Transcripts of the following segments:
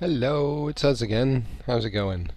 Hello, it's us again. How's it going?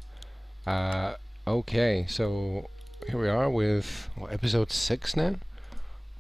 Uh, okay, so here we are with what, episode 6 now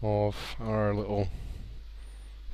of our little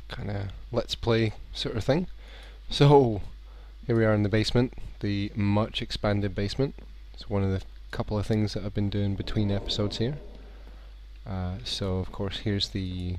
kind of let's play sort of thing. So, here we are in the basement, the much expanded basement. It's one of the couple of things that I've been doing between episodes here. Uh, so, of course, here's the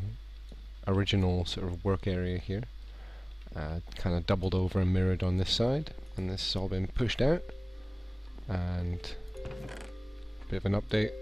original sort of work area here uh, kind of doubled over and mirrored on this side and this has all been pushed out. And a bit of an update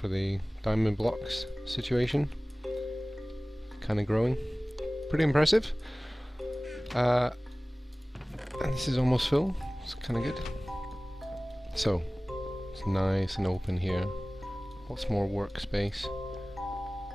for the diamond blocks situation. Kind of growing. Pretty impressive. Uh, and this is almost full. It's kind of good. So it's nice and open here. Lots more workspace.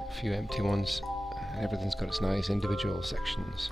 A few empty ones. Everything's got its nice individual sections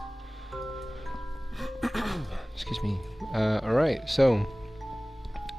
Excuse me. Uh, Alright, so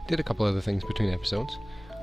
did a couple other things between episodes.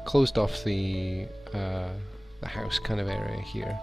Closed off the uh, the house kind of area here.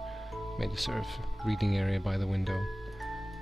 Made a sort of reading area by the window.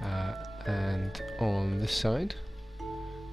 Uh, and on this side,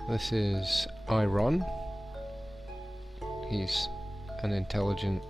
this is Iron. He's an intelligent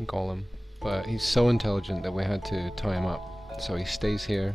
golem, but he's so intelligent that we had to tie him up. So he stays here,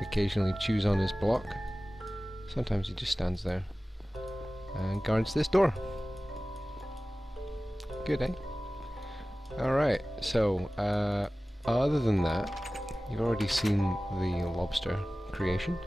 occasionally chews on his block, Sometimes he just stands there and guards this door. Good, eh? Alright, so, uh, other than that, you've already seen the lobster creation.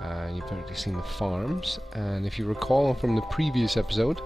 Uh, you've already seen the farms, and if you recall from the previous episode,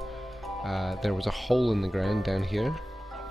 uh, there was a hole in the ground down here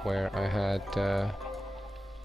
where I had uh, a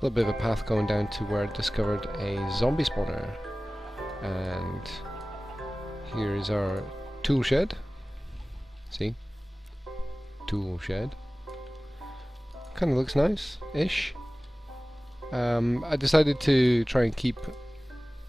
little bit of a path going down to where I discovered a zombie spawner. And here is our tool shed. See? Tool shed. Kind of looks nice-ish. Um, I decided to try and keep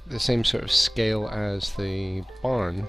the same sort of scale as the barn,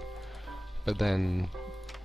but then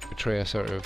portray a sort of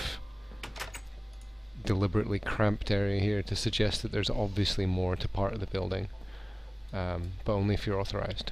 deliberately cramped area here to suggest that there's obviously more to part of the building, um, but only if you're authorized.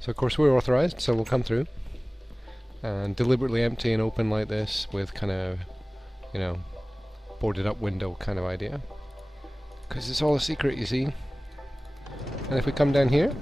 So of course we're authorized, so we'll come through and deliberately empty and open like this with kind of, you know, boarded up window kind of idea. Because it's all a secret, you see. And if we come down here,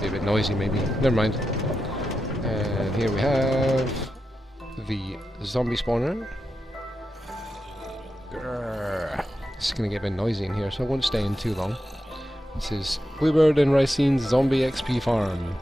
be a bit noisy maybe, never mind. And here we have the zombie spawner. It's going to get a bit noisy in here, so I won't stay in too long. This is Bluebird and Reicine's Zombie XP Farm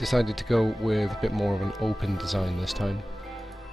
decided to go with a bit more of an open design this time.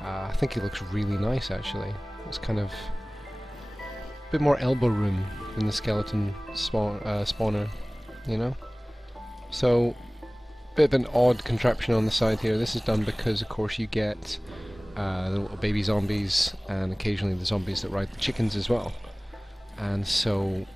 Uh, I think it looks really nice actually. It's kind of a bit more elbow room than the skeleton spawn, uh, spawner, you know? So, bit of an odd contraption on the side here. This is done because of course you get uh, the little baby zombies and occasionally the zombies that ride the chickens as well. And so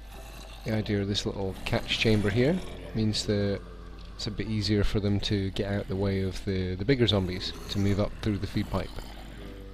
the idea of this little catch chamber here means that it's a bit easier for them to get out the way of the, the bigger zombies to move up through the feed pipe.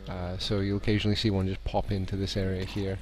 Uh, so you'll occasionally see one just pop into this area here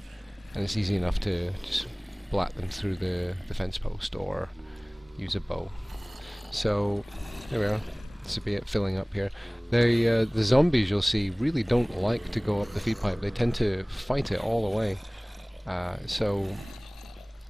and it's easy enough to just blat them through the, the fence post or use a bow. So there we are. This will be it filling up here. They, uh, the zombies you'll see really don't like to go up the feed pipe. They tend to fight it all the way. Uh, so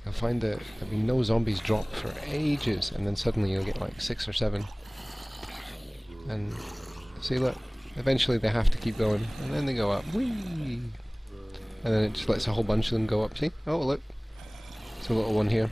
You'll find that I mean no zombies drop for ages, and then suddenly you'll get like six or seven. And see, look, eventually they have to keep going, and then they go up. Whee! And then it just lets a whole bunch of them go up. See? Oh, look, it's a little one here.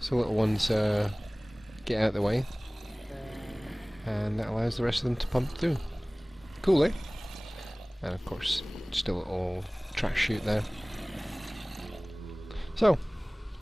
So little ones uh, get out of the way, and that allows the rest of them to pump through. Cool, eh? And of course, just a little trash chute there. So,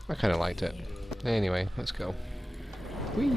I kind of liked it. Anyway, let's go. Whee!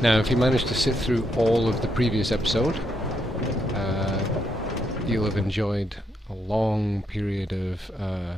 Now, if you managed to sit through all of the previous episode, uh, you'll have enjoyed a long period of uh,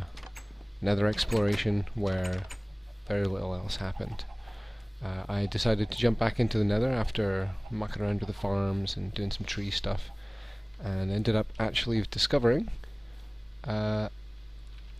nether exploration where very little else happened. Uh, I decided to jump back into the nether after mucking around with the farms and doing some tree stuff and ended up actually discovering uh,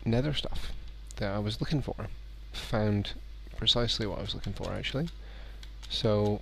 nether stuff that I was looking for. Found precisely what I was looking for actually. So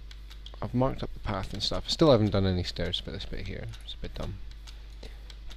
I've marked up the path and stuff. Still haven't done any stairs for this bit here. It's a bit dumb.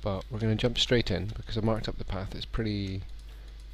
But we're going to jump straight in because I've marked up the path. It's pretty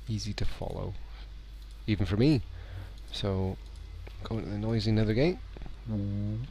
easy to follow, even for me. So go into the noisy nether gate. And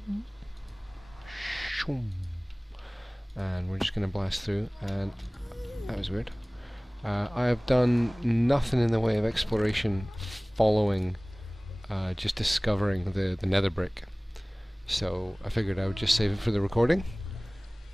we're just going to blast through and that was weird. Uh, I have done nothing in the way of exploration following uh, just discovering the, the nether brick. So I figured I would just save it for the recording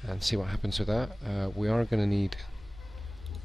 and see what happens with that. Uh, we are going to need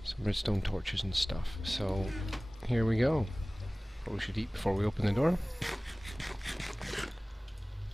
some redstone torches and stuff. So here we go. What we should eat before we open the door.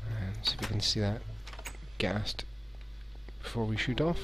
And see if we can see that ghast before we shoot off.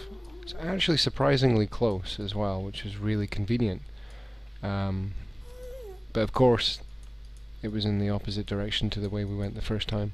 It's actually surprisingly close as well, which is really convenient. Um, but of course, it was in the opposite direction to the way we went the first time.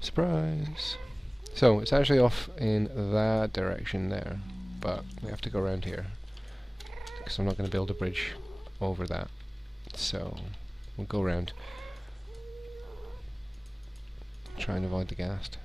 Surprise! So, it's actually off in that direction there, but we have to go around here. Because I'm not going to build a bridge over that. So, we'll go around. Try and avoid the ghast.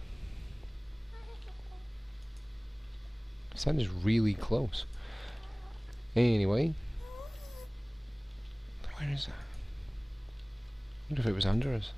That is really close. Anyway. Where is that? I wonder if it was under us.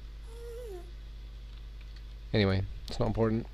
Anyway, it's not important.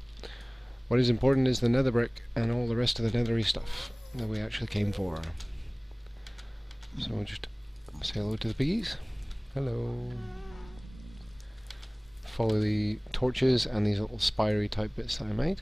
What is important is the nether brick and all the rest of the nethery stuff that we actually came for. So we'll just say hello to the piggies. Hello. Follow the torches and these little spiry type bits that I made.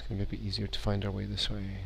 It's going to be easier to find our way this way.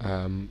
Um,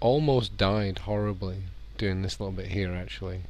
almost died horribly doing this little bit here actually.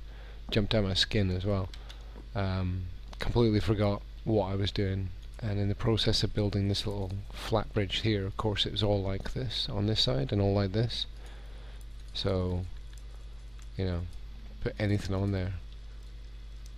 Jumped out my skin as well. Um, completely forgot what I was doing and in the process of building this little flat bridge here of course it was all like this on this side and all like this so you know put anything on there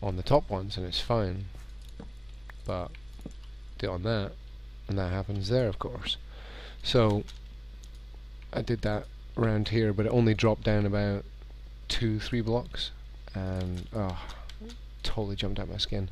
on the top ones and it's fine but on that and that happens there of course. So I did that around here but it only dropped down about two three blocks and oh totally jumped out my skin.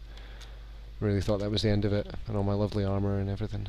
Really thought that was the end of it and all my lovely armor and everything.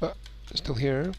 But still here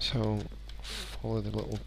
so follow the little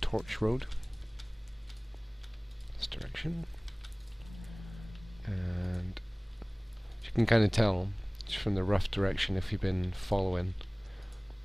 torch road. This direction. And you can kind of tell just from the rough direction if you've been following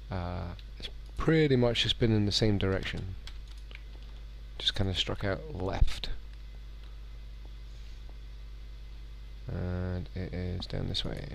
uh, it's pretty much just been in the same direction. Just kind of struck out left. And it is down this way.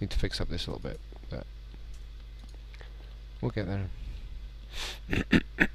Need to fix up this a little bit but we'll get there.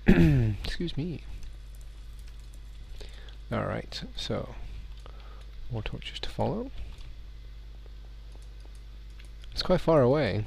Excuse me. Alright so more torches to follow it's quite far away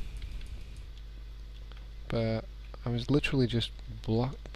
but I was literally just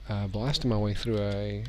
uh, blasting my way through a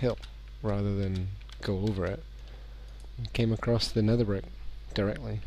hill rather than go over it. Came across the nether brick directly.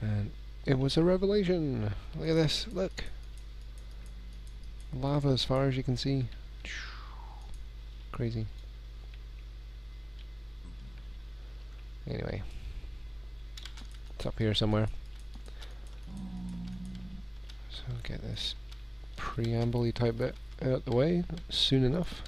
And it was a revelation! Look at this, look! Lava as far as you can see. Crazy. Anyway. It's up here somewhere. So get this preamble type bit out of the way soon enough.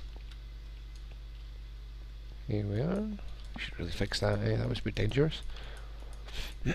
Here we are. Should really fix that, eh? That was a bit dangerous.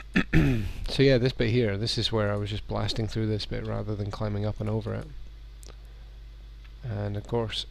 so yeah, this bit here, this is where I was just blasting through this bit rather than climbing up and over it. And of course,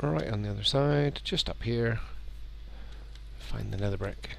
right on the other side, just up here, find the nether brick.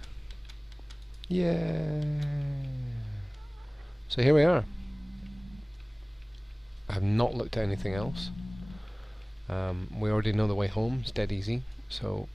Yeah. So here we are. I have not looked at anything else. Um, we already know the way home, it's dead easy, so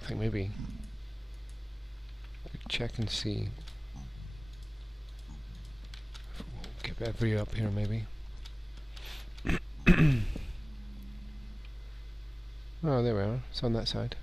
I think maybe check and see. Get that view up here maybe. oh, there we are. It's on that side.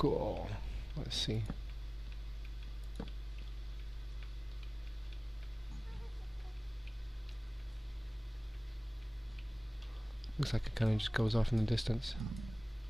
Cool. let's see. Looks like it kind of just goes off in the distance.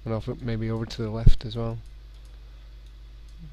And off maybe over to the left as well.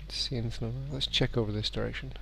See anything over. Let's check over this direction.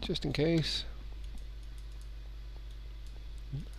Just in case.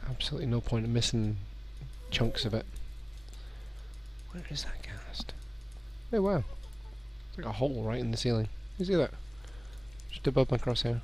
Absolutely no point in missing chunks of it. Where is that ghast? Oh wow. It's like a hole right in the ceiling. You see that? Just above my crosshair.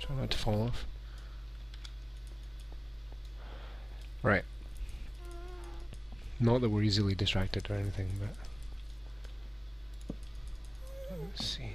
Try not to fall off. Right. Not that we're easily distracted or anything, but... Let's see.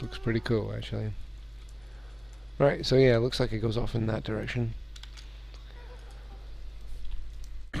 Looks pretty cool, actually. Right, so yeah, it looks like it goes off in that direction.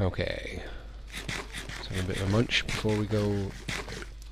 okay. So a bit of a munch before we go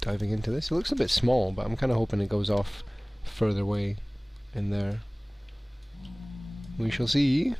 diving into this. It looks a bit small, but I'm kind of hoping it goes off further away in there. We shall see.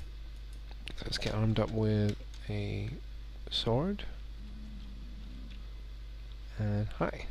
Let's get armed up with a sword. And hi.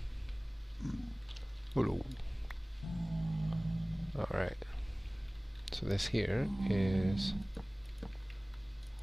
Hello. Alright. So this here is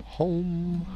home.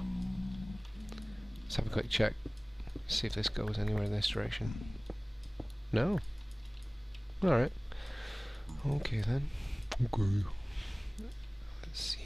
Let's have a quick check. See if this goes anywhere in this direction. No. Alright. Okay then. Okay. Let's see.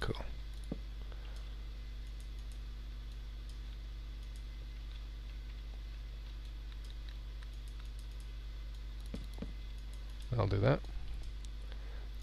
Cool. I'll do that.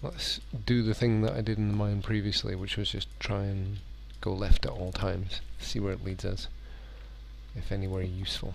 Let's do the thing that I did in the mine previously, which was just try and go left at all times, see where it leads us, if anywhere useful.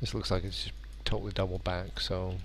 This looks like it's just totally double back, so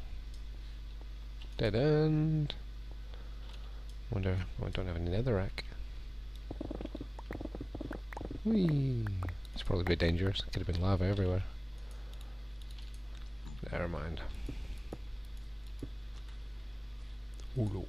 dead end. Wonder, oh, I don't have any netherrack. Whee! It's probably a bit dangerous. Could have been lava everywhere. Never mind. Ooh.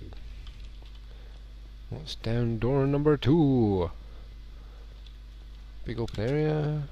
What's down door number two? Big open area.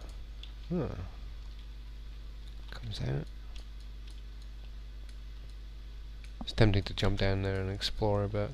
Huh. Comes out. It's tempting to jump down there and explore, but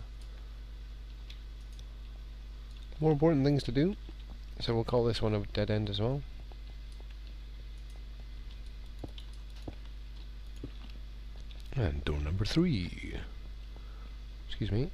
more important things to do. So we'll call this one a dead end as well. And door number three. Excuse me.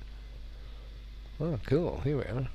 Oh, cool. Here we are.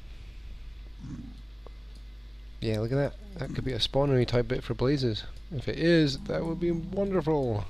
Yeah, look at that. That could be a spawnery type bit for blazes. If it is, that would be wonderful.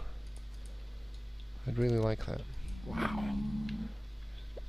I'd really like that. Wow.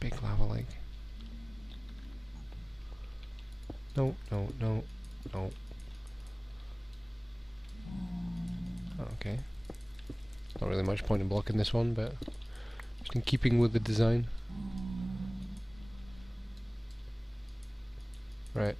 Big lava lake. No, no, no, no. Oh, okay. Not really much point in blocking this one, but just in keeping with the design. Right.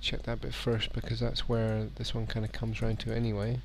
Check that bit first because that's where this one kind of comes round to anyway.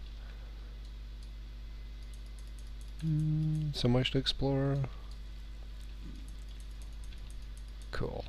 Mm, so much to explore. Cool.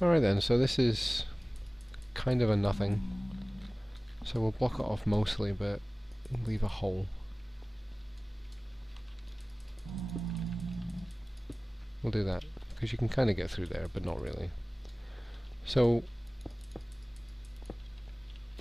Alright then, so this is kind of a nothing. So we'll block it off mostly, but leave a hole. We'll do that, because you can kind of get through there, but not really. So,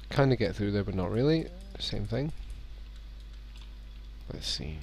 kind of get through there, but not really. Same thing. Let's see.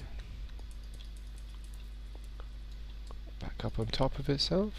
Back up on top of itself.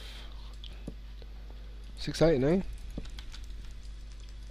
It's exciting, eh?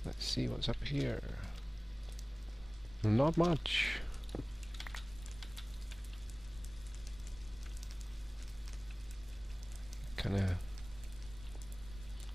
Let's see what's up here. Not much. Kinda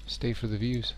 stay for the views.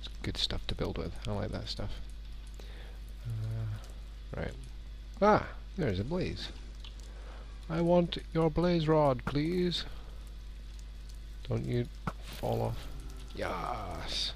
It's good stuff to build with. I like that stuff. Uh, right. Ah! There's a blaze. I want your blaze rod, please. Don't you fall off. Yes.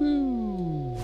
Woo.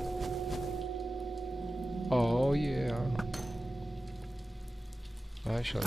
Oh yeah. Actually,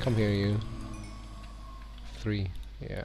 come here, you. Three. Yeah.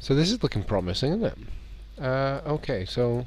So this is looking promising, isn't it? Uh, okay, so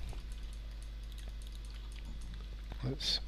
let's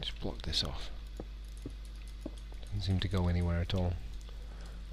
just block this off. Doesn't seem to go anywhere at all.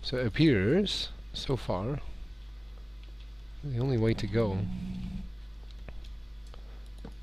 So it appears, so far, the only way to go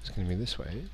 is going to be this way.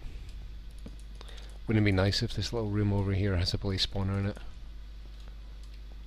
Wouldn't it be nice if this little room over here has a blaze spawner in it?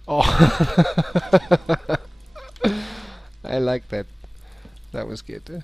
Oh! I like that. That was good.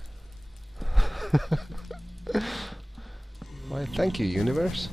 Why, thank you, universe.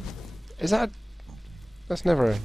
Is that... That's never...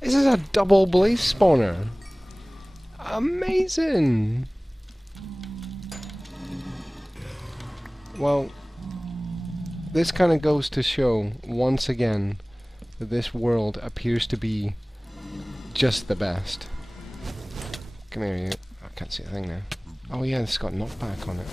This Is a double blaze spawner? Amazing! Well, this kind of goes to show, once again, that this world appears to be just the best. Come here, you. I can't see a thing now. Oh yeah, it's got knockback on it.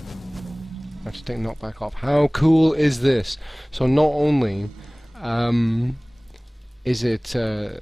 I have to take knockback off. How cool is this? So not only um, is it uh,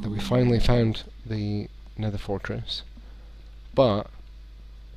that we finally found the nether fortress, but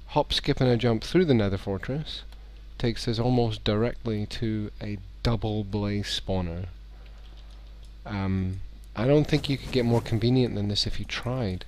hop, skip and a jump through the nether fortress takes us almost directly to a double blaze spawner. Um, I don't think you could get more convenient than this if you tried.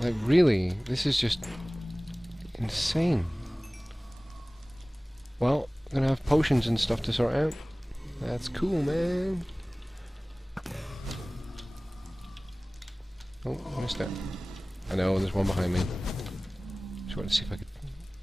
Like really, this is just insane. Well, gonna have potions and stuff to sort out. That's cool, man. Oh, I missed it. I know, there's one behind me. Just wanted to see if I could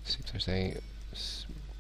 see if there's a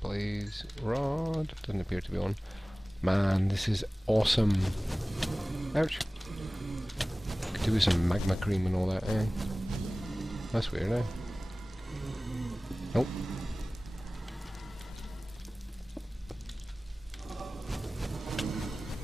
blaze rod. Doesn't appear to be on. Man, this is awesome. Ouch. Could do with some magma cream and all that, eh? That's weird, eh? Nope.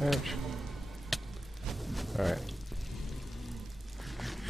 Ouch. Alright.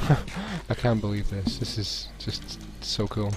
I can't believe this. This is just so cool.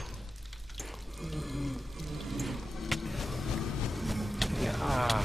Yeah.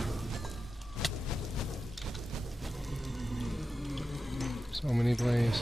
So many blaze.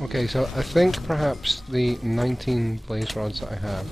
Okay, so I think perhaps the 19 blaze rods that I have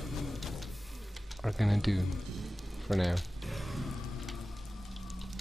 are gonna do for now.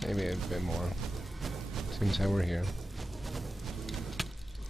Maybe a bit more. Seems how we're here.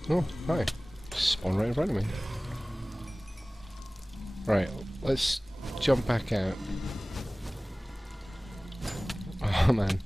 Oh, hi. Spawn right in front of me. Right, let's jump back out. Oh man.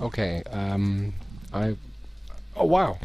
Okay, um, I... Oh wow!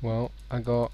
Well, I got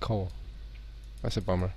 coal. That's a bummer.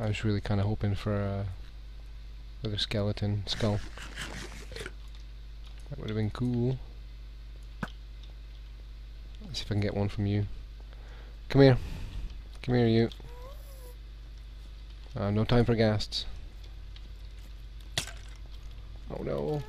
I was really kind of hoping for a another skeleton skull. That would have been cool. Let's see if I can get one from you. Come here. Come here, you. Uh, no time for ghasts. Oh no.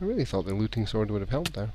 I really thought the looting sword would have helped there.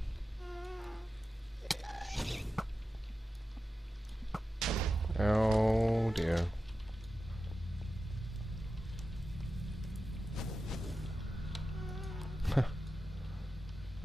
Oh dear.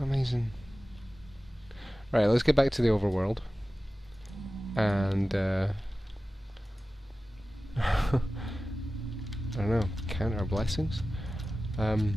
Amazing. Right, let's get back to the overworld. And, uh... I don't know, count our blessings? Um...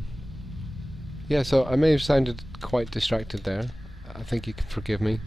Yeah, so I may have sounded quite distracted there. I think you can forgive me.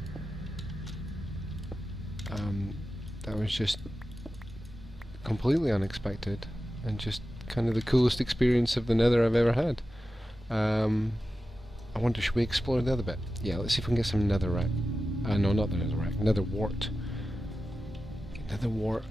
Um, that was just completely unexpected and just kind of the coolest experience of the nether I've ever had. Um, I wonder, should we explore the other bit? Yeah, let's see if we can get some netherrack. Uh, no, not the netherrack, nether wart. Get nether wart.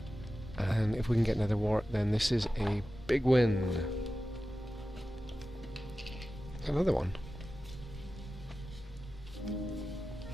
And if we can get nether wart, then this is a big win. Another one.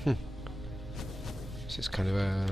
Hmm. This is kind of a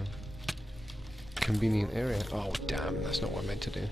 convenient area. Oh damn, that's not what I meant to do.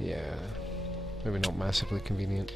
Yeah, maybe not massively convenient.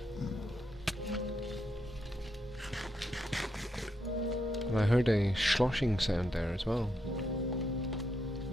And I heard a sloshing sound there as well.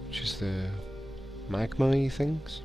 Which is the magma things.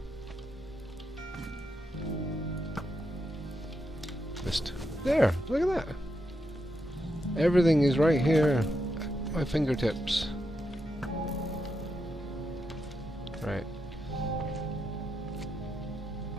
Just there, look at that. Everything is right here at my fingertips. Right.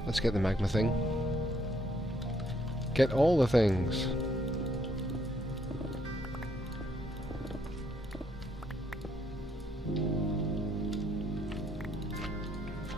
Let's get the magma thing. Get all the things.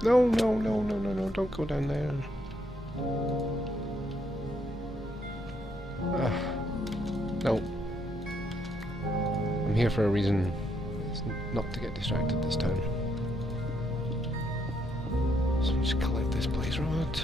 No, no, no, no, no, no, don't go down there. Ah, no. I'm here for a reason. It's not to get distracted this time. So just collect this blaze rod.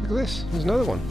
Look at this, there's another one.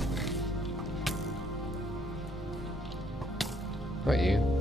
Not you.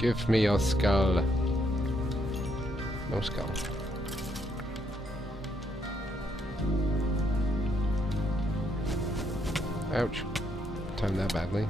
Give me your skull. No skull. Ouch. Timed that badly.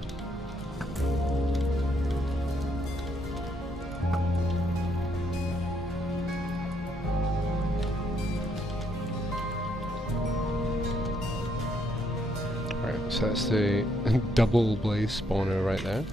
Right, so that's the double blaze spawner right there.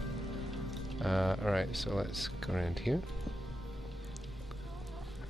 Uh, Alright, so let's go around here.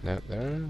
Out there.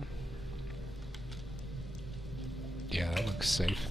Yeah, that looks safe.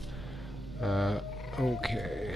Uh, okay.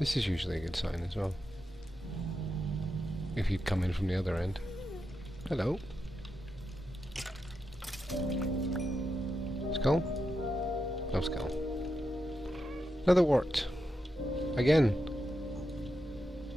This is usually a good sign as well. If you'd come in from the other end. Hello. Skull? No skull. Another wart. Again,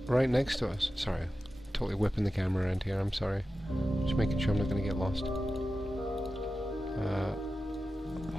right next to us. Sorry, totally whipping the camera around here, I'm sorry. Just making sure I'm not going to get lost. Uh,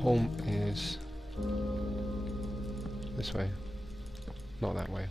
home is this way, not that way.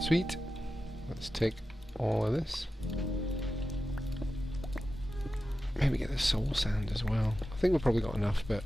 Sweet. Let's take all of this. Maybe get the soul sand as well. I think we've probably got enough, but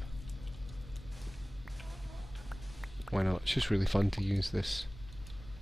why not? It's just really fun to use this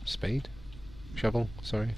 spade? Shovel, sorry.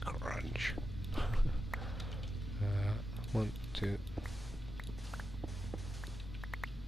Crunch. uh, one, two.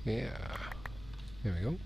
Yeah. There we go.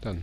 Done.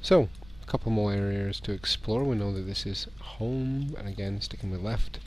So, a couple more areas to explore. We know that this is home, and again, sticking with left,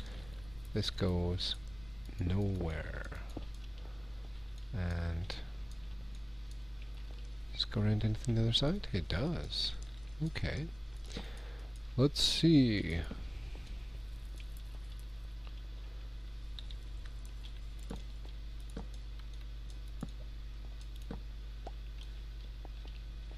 this goes nowhere and does go around anything the other side? It does. Okay. Let's see.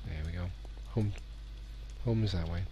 There we go. Home home is that way.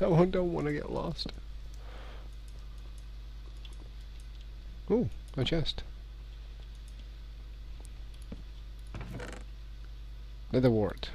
Oh, I don't want to get lost. Oh, a chest. Netherwart.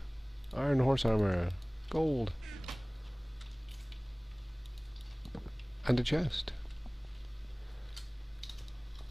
Iron horse armor. Gold. And a chest.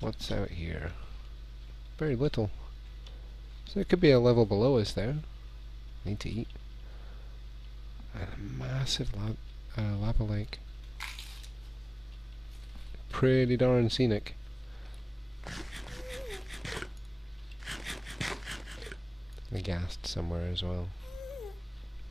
What's out here? Very little. So it could be a level below us there. Need to eat. And a massive la uh, lava lake. Pretty darn scenic. A ghast somewhere as well.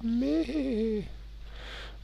Meh.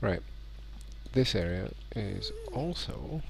Right. This area is also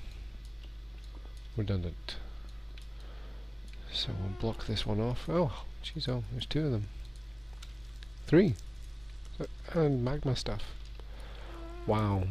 redundant. So we'll block this one off. Oh, jeez, oh, there's two of them. Three. And magma stuff. Wow.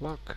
Luck.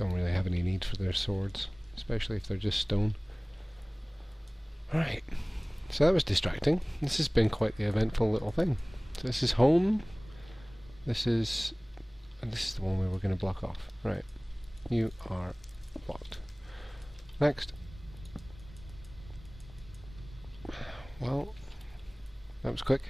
don't really have any need for their swords, especially if they're just stone. Right, so that was distracting. This has been quite the eventful little thing. So this is home. This is, and this is the one we were going to block off. Right, you are blocked. Next. Well, that was quick.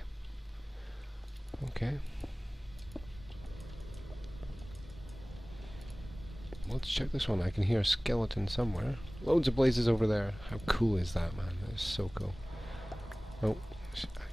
Okay. Let's check this one. I can hear a skeleton somewhere. Loads of blazes over there. How cool is that, man? That is so cool. Oh,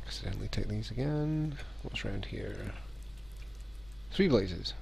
accidentally take these again. What's around here? Three blazes.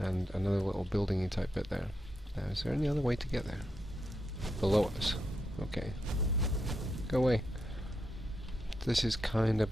And another little buildingy type bit there. Now, is there any other way to get there? Below us. Okay. Go away. This is kind of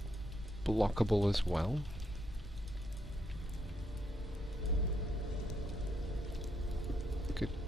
blockable as well.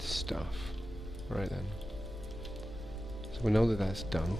Stuff. Right then. So we know that that's done.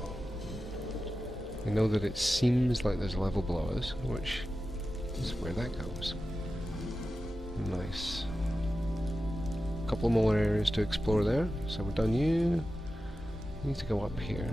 We know that it seems like there's a level below us, which is where that goes. Nice. A Couple more areas to explore there. So we're done you. Need to go up here,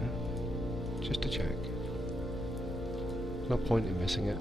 just to check. No point in missing it.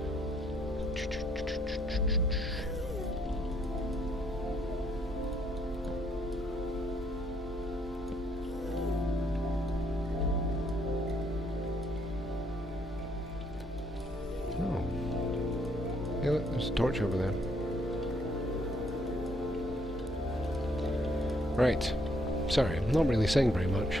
Not really saying very much.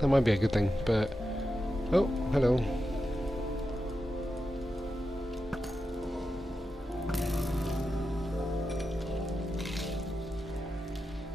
That might be a good thing, but... Oh, hello.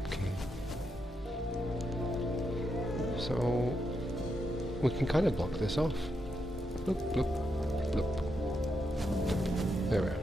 Okay. So... We can kind of block this off. Bloop, bloop, bloop. There we are.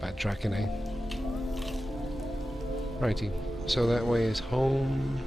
Bad tracking, eh? Righty. So that way is home.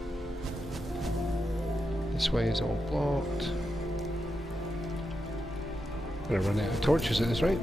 This way is all blocked. Gonna run out of torches at this rate.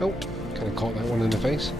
Oh, kind of caught that one in the face.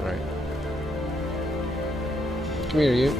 Alright. Come here, you.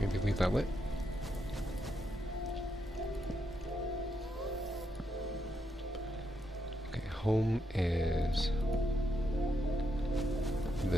Maybe leave that lit.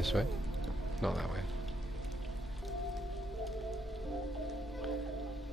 This way, not that way.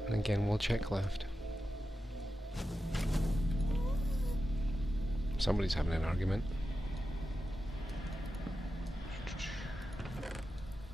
And again, we'll check left. Somebody's having an argument.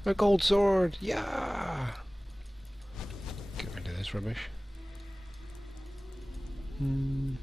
A gold sword! Yeah! Get rid of this rubbish. Hmm.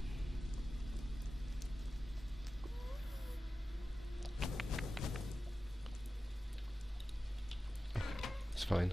Fine.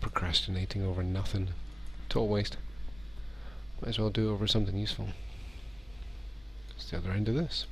Procrastinating over nothing. Total waste. Might as well do over something useful. It's the other end of this.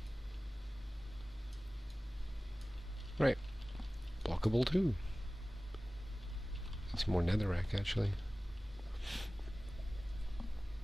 Right. Blockable too. It's more netherrack actually.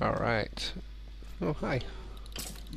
Alright. Oh, hi.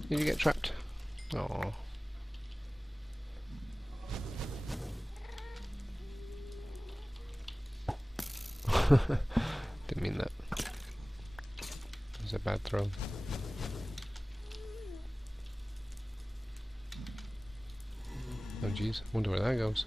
Did you get trapped? Oh. Didn't mean that. It was a bad throw. Oh jeez, wonder where that goes.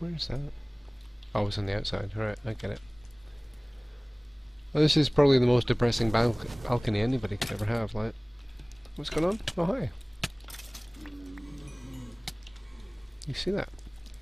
Where's that? Oh, it's on the outside. Alright, I get it. Well, this is probably the most depressing bal balcony anybody could ever have, like. What's going on? Oh, hi. You see that?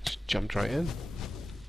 Just jumped right in.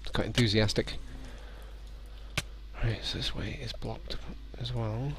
It's quite enthusiastic. Right, so this way is blocked as well.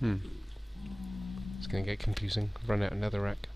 Hmm. It's gonna get confusing. Run out another rack.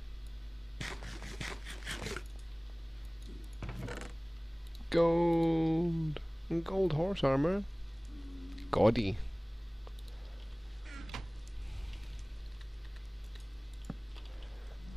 Gold! Gold horse armor. gaudy.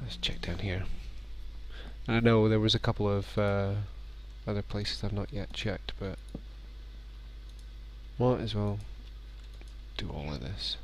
Let's check down here. I know there was a couple of uh, other places I've not yet checked, but might as well do all of this.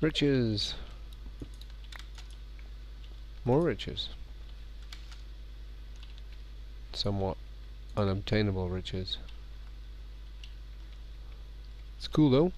Riches! More riches. Somewhat unobtainable riches. It's cool though.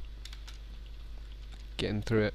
Getting through it.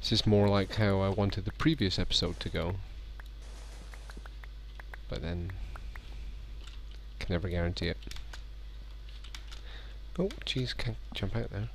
This is more like how I wanted the previous episode to go. But then, can never guarantee it. Oh, jeez, can't jump out there.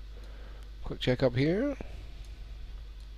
Quick check up here.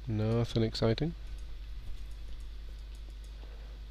Nothing exciting.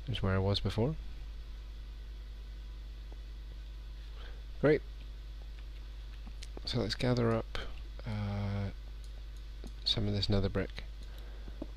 There's where I was before. Great. So let's gather up uh, some of this nether brick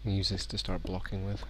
and use this to start blocking with.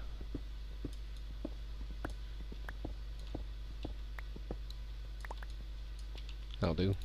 That'll do.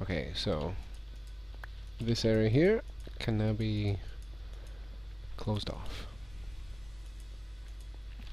Okay, so this area here can now be closed off.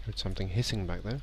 Heard something hissing back there.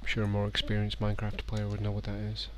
I'm sure a more experienced Minecraft player would know what that is.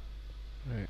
Right.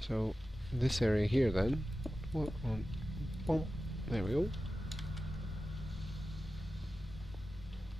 So, this area here then. Well, boom. There we go.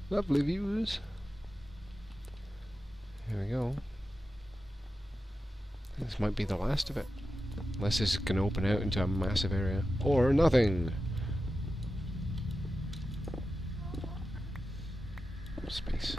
Lovely views. Here we go. This might be the last of it. Unless this can open out into a massive area. Or nothing! Space.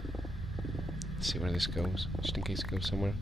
Let's see where this goes, just in case it goes somewhere.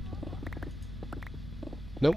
Nope.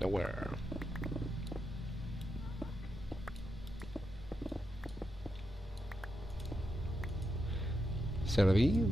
Nowhere. Celery.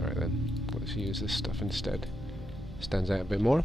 Alright then, let's use this stuff instead. Stands out a bit more.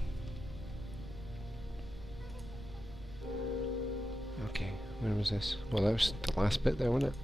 Okay, where was this? Well, that was the last bit there, wasn't it?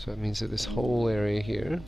So that means that this whole area here,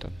done.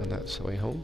And that's the way home.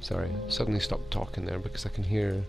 Sorry, suddenly stopped talking there because I can hear...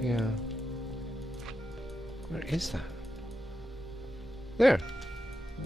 Yeah. Where is that? There!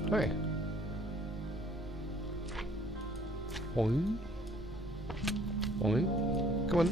Hi. Boing. Boing. Come on.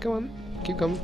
Come on. Keep coming.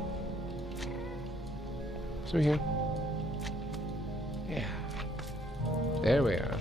Through here. Yeah. There we are.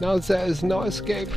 Now there uh, is no escape.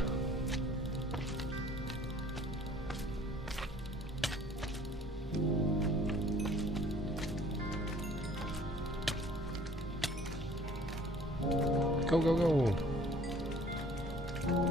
Go, go, go.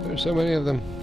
There's so many of them.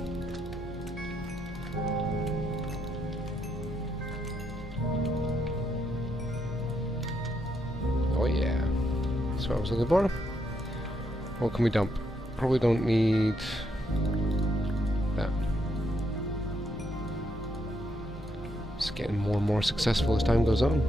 What I was. What can we dump? Probably don't need that. It's getting more and more successful as time goes on.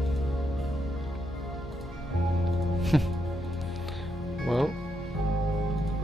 well,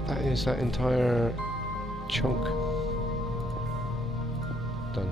that is that entire chunk done.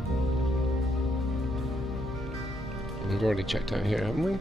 We've already checked out here, haven't we?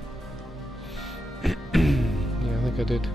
Yeah, I did.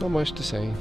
Not much to say.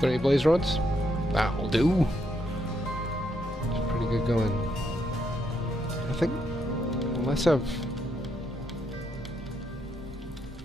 Thirty blaze rods? That'll do. It's pretty good going. I think, unless I've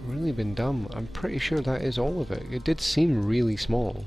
really been dumb, I'm pretty sure that is all of it. It did seem really small.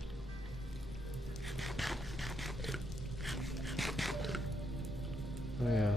Yeah.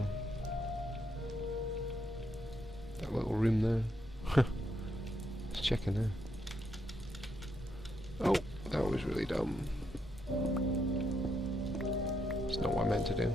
That little room there. Let's check in there. Oh, that was really dumb. It's not what I meant to do.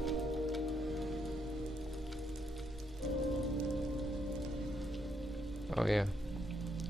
Oh yeah,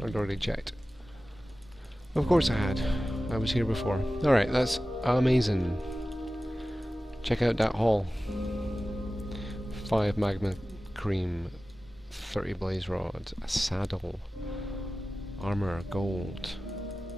I'd already checked. Of course I had. I was here before. Alright, that's amazing. Check out that haul. 5 magma cream, 30 blaze rods, a saddle, armor, gold,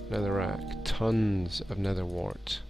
netherrack, tons of nether wart,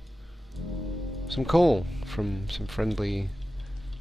some coal from some friendly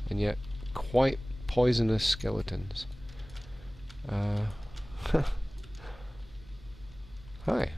and yet quite poisonous skeletons. Uh, hi.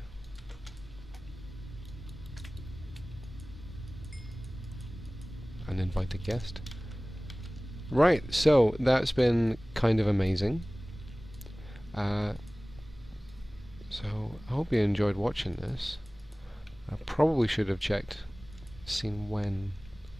Uninvited guest. Right, so that's been kind of amazing. Uh, so I hope you enjoyed watching this. I probably should have checked, seen when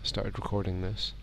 I started recording this.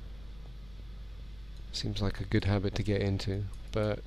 Seems like a good habit to get into, but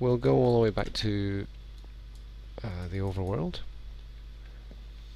we'll go all the way back to uh, the overworld,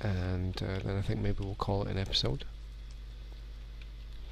and uh, then I think maybe we'll call it an episode.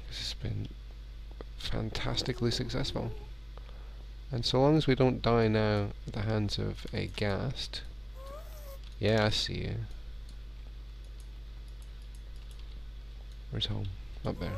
This has been fantastically successful. And so long as we don't die now at the hands of a ghast... Yeah, I see you. Where's home? Up there.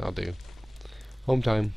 I'll do. Home time.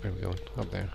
Where are we going? Up there.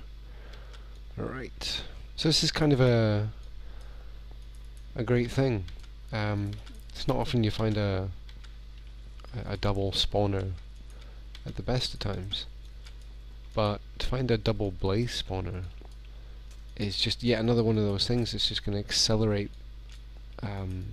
Alright. So this is kind of a a great thing. Um, it's not often you find a, a, double spawner at the best of times. But to find a double blaze spawner is just yet another one of those things that's just going to accelerate um,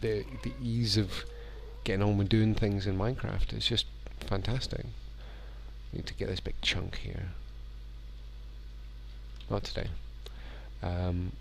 the the ease of getting on with doing things in Minecraft. It's just fantastic. Need to get this big chunk here. Not today. Um,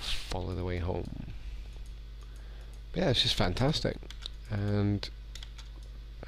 follow the way home. But yeah, it's just fantastic, and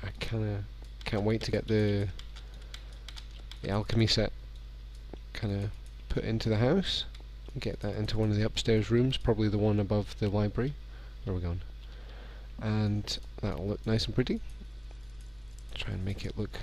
I kind of can't wait to get the the alchemy set kind of put into the house. Get that into one of the upstairs rooms, probably the one above the library. Where are we going? And that'll look nice and pretty. Try and make it look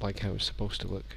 like how it's supposed to look.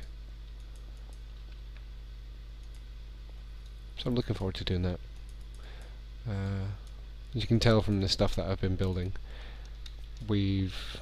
So I'm looking forward to doing that. Uh, as you can tell from the stuff that I've been building, we've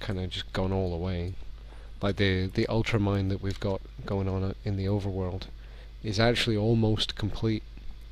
kind of just gone all the way. Like the the ultra mine that we've got going on in the overworld is actually almost complete.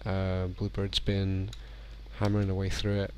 Uh, Bluebird's been hammering away through it,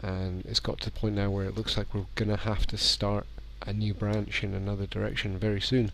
and it's got to the point now where it looks like we're gonna have to start a new branch in another direction very soon,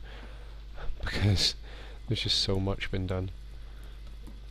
because there's just so much been done,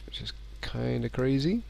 which is kind of crazy.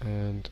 And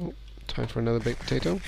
oh, time for another baked potato.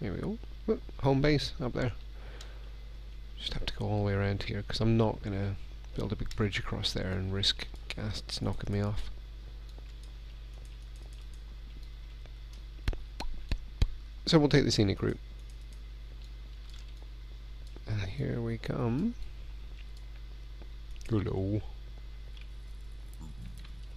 Here we go. Oh, home base up there. Just have to go all the way around here because I'm not gonna build a big bridge across there and risk ghasts knocking me off. So we'll take the scenic route. And here we come. Hello.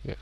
Yeah.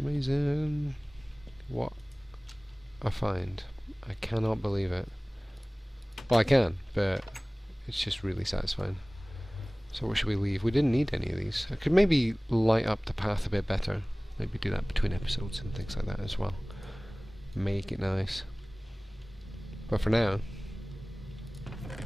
Amazing. What I find. I cannot believe it. Well, I can, but it's just really satisfying. So what should we leave? We didn't need any of these. I could maybe light up the path a bit better. Maybe do that between episodes and things like that as well. Make it nice. But for now,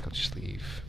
I'll just leave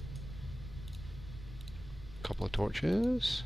a couple of torches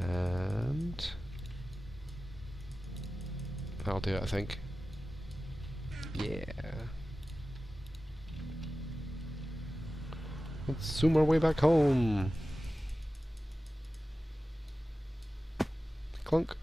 and I'll do it I think. Yeah. Let's zoom our way back home. Clunk.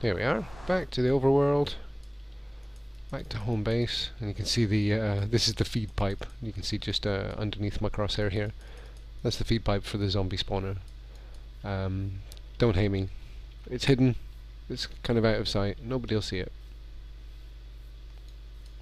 There we are, back to the overworld. Back to home base, and you can see the, uh, this is the feed pipe. You can see just uh, underneath my crosshair here. That's the feed pipe for the zombie spawner. Um, don't hate me. It's hidden. It's kind of out of sight. Nobody will see it.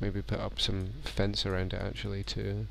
Maybe put up some fence around it actually to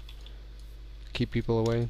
keep people away.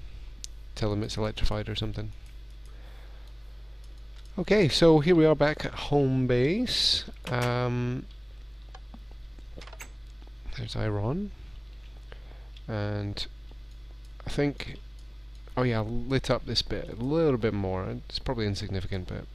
Tell them it's electrified or something. Okay, so here we are back at home base. Um, there's Iron. And I think, oh yeah, I lit up this bit a little bit more. It's probably insignificant, but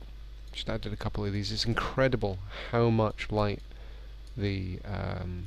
just added a couple of these. It's incredible how much light the, um,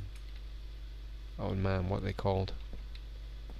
oh man, what they called?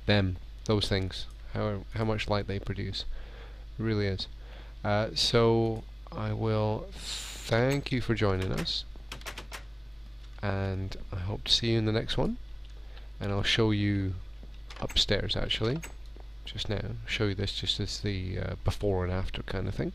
Them, those things. How, how much light they produce. It really is. Uh, so I will thank you for joining us and I hope to see you in the next one and I'll show you upstairs actually just now show you this just as the uh, before and after kind of thing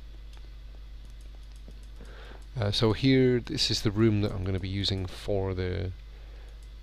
uh, so here this is the room that I'm going to be using for the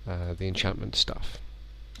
uh, the enchantment stuff.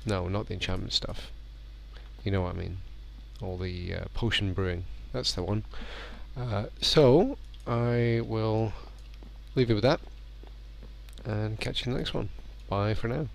No not the enchantment stuff. You know what I mean? All the uh, potion brewing. That's the one. Uh, so I will leave you with that and catch you in the next one. Bye for now